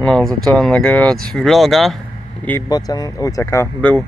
No, zacząłem nagrywać vloga i potem ucieka. Był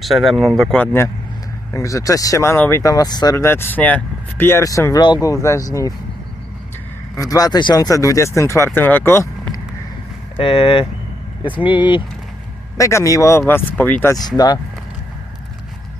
przede mną dokładnie. Także cześć siemano, witam was serdecznie w pierwszym vlogu ze Żniw w 2024 roku. Yy, Jest mi mega miło was powitać na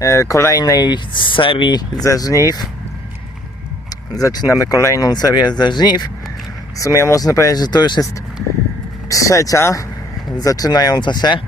e, kolejnej serii ze Żniw. Zaczynamy kolejną serię ze Żniw. W sumie można powiedzieć, że to już jest trzecia zaczynająca się,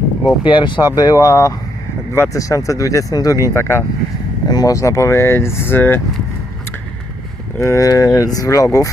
bo pierwsza była w 2022 taka można powiedzieć z, yy, z vlogów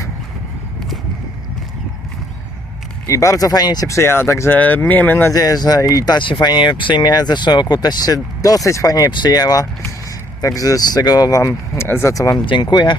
i bardzo fajnie się przyjęła, także miejmy nadzieję, że i ta się fajnie przyjmie, w zeszłym roku też się dosyć fajnie przyjęła, także z czego wam, za co wam dziękuję.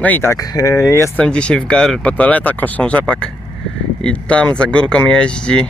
No i tak, y, jestem dzisiaj w Gary Potoleta, Koszą Rzepak. I tam za górką jeździ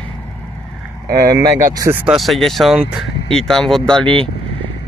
e, Mega 360 i tam w oddali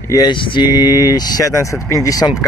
jeździ 750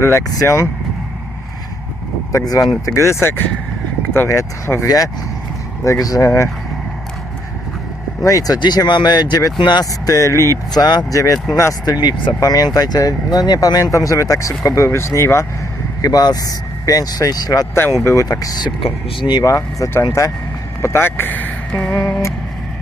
Lexion tak zwany tygrysek kto wie to wie. Także no i co, dzisiaj mamy 19 lipca 19 lipca, pamiętajcie no nie pamiętam, żeby tak szybko były żniwa chyba z 5-6 lat temu były tak szybko żniwa zaczęte. Bo tak mm,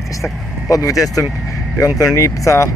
gdzieś tak po 25 lipca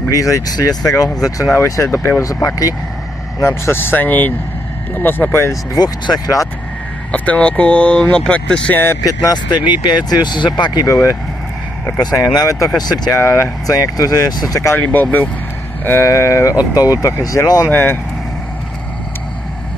bliżej 30 zaczynały się dopiero rzepaki na przestrzeni no można powiedzieć 2-3 lat. A w tym roku no praktycznie 15 lipiec już rzepaki były do koszenia, nawet trochę szybciej, ale co niektórzy jeszcze czekali, bo był e, od dołu trochę zielony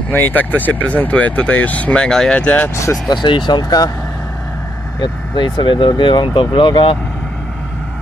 no i tak to się prezentuje. Tutaj już mega jedzie, 360. Ja tutaj sobie dogrywam do vloga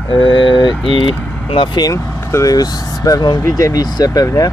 yy, i na film, który już z pewną widzieliście pewnie.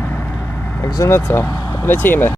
Także no co, lecimy.